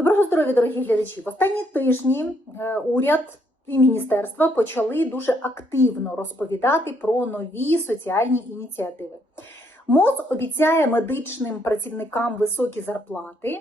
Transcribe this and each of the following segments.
Доброго здоров'я, дорогі глядачі. В останні тижні е, уряд і міністерства почали дуже активно розповідати про нові соціальні ініціативи. МОЗ обіцяє медичним працівникам високі зарплати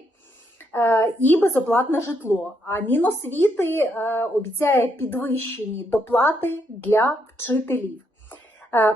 е, і безоплатне житло. А Міносвіти е, обіцяє підвищені доплати для вчителів.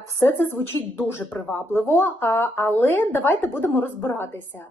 Все це звучить дуже привабливо, але давайте будемо розбиратися.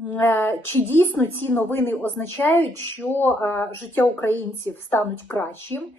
Е, Чи дійсно ці новини означають, що е, життя українців стануть кращим,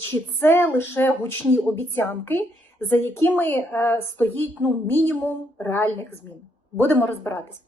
чи це лише гучні обіцянки, за якими е, стоїть ну, мінімум реальних змін? Будемо розбиратись.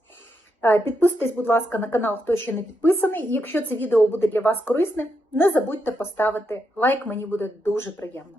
Підписуйтесь, будь ласка, на канал, хто ще не підписаний. І якщо це відео буде для вас корисним, не забудьте поставити лайк, мені буде дуже приємно.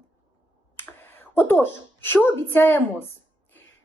Отож, що обіцяє МОЗ?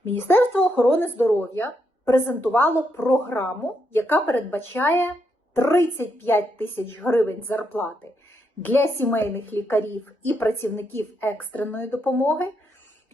Міністерство охорони здоров'я презентувало програму, яка передбачає 35 тисяч гривень зарплати для сімейних лікарів і працівників екстреної допомоги.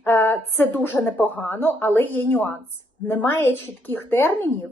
Е, Це дуже непогано, але є нюанс. Немає чітких термінів,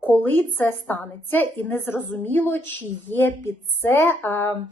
коли це станеться, і незрозуміло, чи є під це е,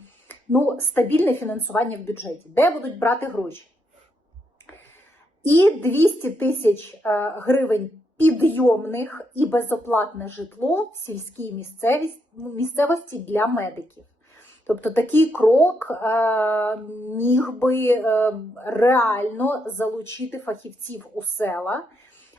ну, стабільне фінансування в бюджеті, де будуть брати гроші. І 200 тисяч е, гривень підйомних і безоплатне житло в сільській місцевості для медиків. Тобто такий крок е, міг би е, реально залучити фахівців у села,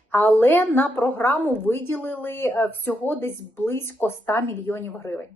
але на програму виділили е, всього десь близько 100 мільйонів гривень.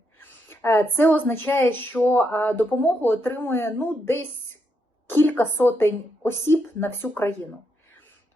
Це означає, що допомогу отримує ну, десь кілька сотень осіб на всю країну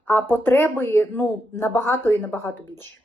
а потреби ну, набагато і набагато більші.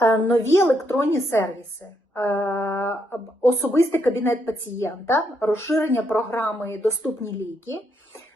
Е, Нові електронні сервіси, е, особистий кабінет пацієнта, розширення програми Доступні ліки,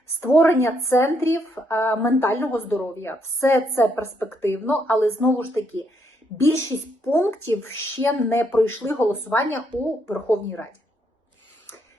створення центрів е, ментального здоров'я. Все це перспективно, але знову ж таки, більшість пунктів ще не пройшли голосування у Верховній Раді.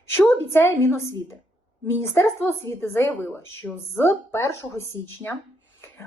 Що обіцяє Міносвіти? Міністерство освіти заявило, що з 1 січня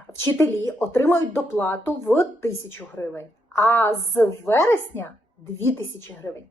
вчителі отримають доплату в тисячу гривень, а з вересня 2000 гривень.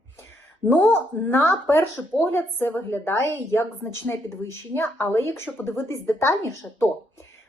Ну, на перший погляд, це виглядає як значне підвищення, але якщо подивитись детальніше, то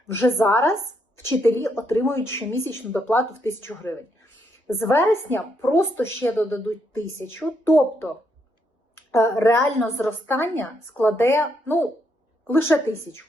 вже зараз вчителі отримують щомісячну доплату в тисячу гривень. З вересня просто ще додадуть тисячу, тобто реально зростання складе ну, лише тисячу.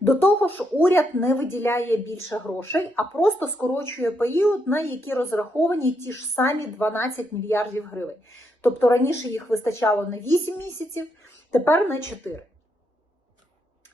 До того ж, уряд не виділяє більше грошей, а просто скорочує період, на які розраховані ті ж самі 12 мільярдів гривень. Тобто раніше їх вистачало на 8 місяців, тепер на 4.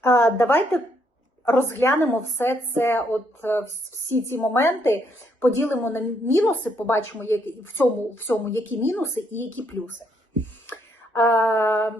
А, Давайте розглянемо все це, от е, всі ці моменти, поділимо на мінуси, побачимо які, в цьому всьому, які мінуси і які плюси. Е,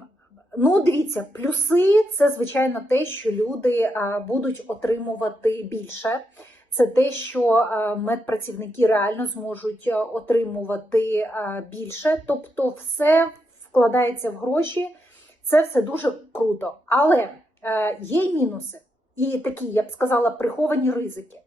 Ну, дивіться, плюси це звичайно те, що люди е, будуть отримувати більше. Це те, що е, медпрацівники реально зможуть е, отримувати більше. Тобто, все вкладається в гроші, це все дуже круто. Але є мінуси, і такі, я б сказала, приховані ризики.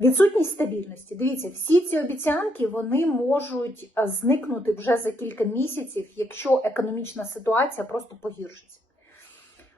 Відсутність стабільності. Дивіться, всі ці обіцянки вони можуть е, зникнути вже за кілька місяців, якщо економічна ситуація просто погіршиться.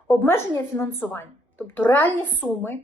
Обмеження фінансування, тобто реальні суми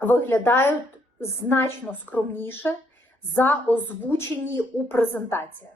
виглядають значно скромніше за озвучені у презентаціях.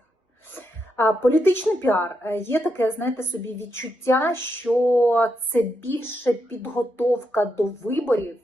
А політичний піар Е, є таке, знаєте, собі відчуття, що це більше підготовка до виборів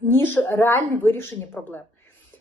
ніж реальне вирішення проблем.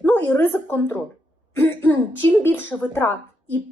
Ну і ризик контролю. Чим більше витрат і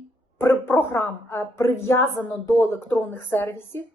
програм прив'язано до електронних сервісів,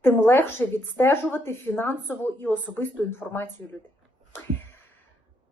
тим легше відстежувати фінансову і особисту інформацію людей.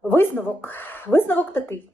Висновок. Висновок такий.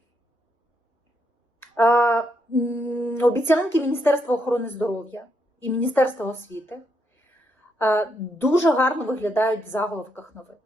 Обіцянки Міністерства охорони здоров'я і Міністерства освіти дуже гарно виглядають в заголовках новин.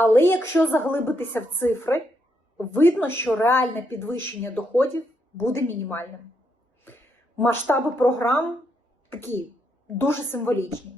Але якщо заглибитися в цифри, видно, що реальне підвищення доходів буде мінімальним. Масштаби програм такі дуже символічні.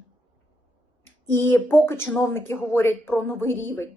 І поки чиновники говорять про новий рівень,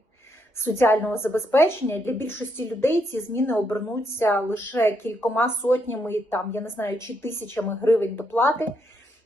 соціального забезпечення. Для більшості людей ці зміни обернуться лише кількома сотнями, там я не знаю, чи тисячами гривень доплати,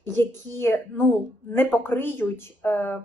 які ну не покриють е,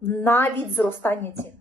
навіть зростання цін.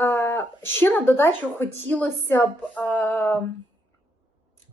Е, ще на додачу хотілося б. Е,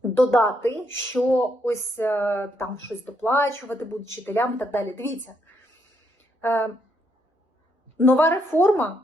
Додати, що ось е, там щось доплачувати будуть вчителям і так далі. Дивіться, нова реформа,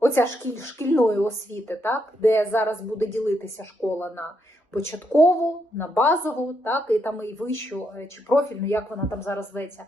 оця шкіль, шкільної освіти, так, де зараз буде ділитися школа на початкову, на базову, так, і там і вищу чи профільну, як вона там зараз зветься.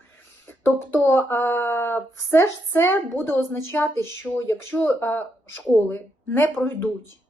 Тобто, е, все ж це буде означати, що якщо е, школи не пройдуть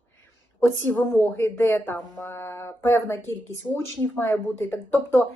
оці вимоги, де там е, певна кількість учнів має бути. тобто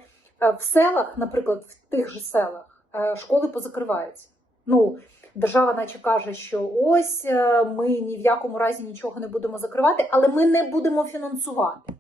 в селах, наприклад, в тих же селах, школи позакриваються. Ну, держава, наче каже, що ось ми ні в якому разі нічого не будемо закривати, але ми не будемо фінансувати.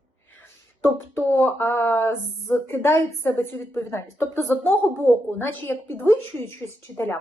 Тобто скидають з себе цю відповідальність. Тобто, з одного боку, наче як підвищують щось вчителям,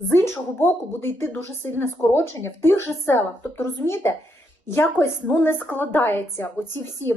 з іншого боку, буде йти дуже сильне скорочення в тих же селах. Тобто, розумієте, якось ну не складається оці всі,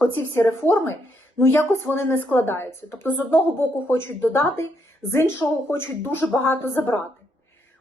оці всі реформи, ну якось вони не складаються. Тобто, з одного боку хочуть додати, з іншого хочуть дуже багато забрати.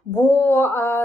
Бо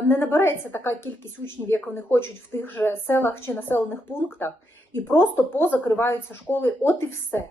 не набереться така кількість учнів, як вони хочуть в тих же селах чи населених пунктах, і просто позакриваються школи, от і все.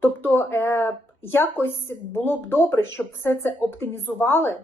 Тобто, е, якось було б добре, щоб все це оптимізували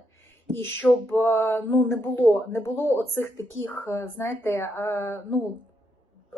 і щоб е, ну не було не було оцих таких, е, знаєте, е, ну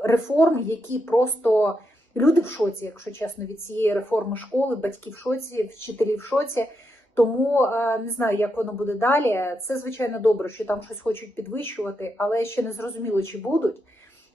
реформ, які просто люди в шоці, якщо чесно, від цієї реформи школи, батьки в шоці, вчителі в шоці. Тому е, не знаю, як воно буде далі. Це звичайно добре, що там щось хочуть підвищувати, але ще не зрозуміло, чи будуть.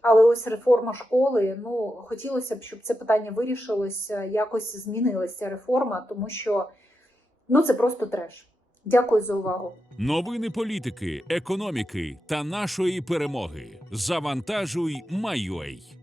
Але ось реформа школи. Ну хотілося б, щоб це питання вирішилося, якось змінилася реформа, тому що ну це просто треш. Дякую за увагу. Новини політики, економіки та нашої перемоги. Завантажуй, майой.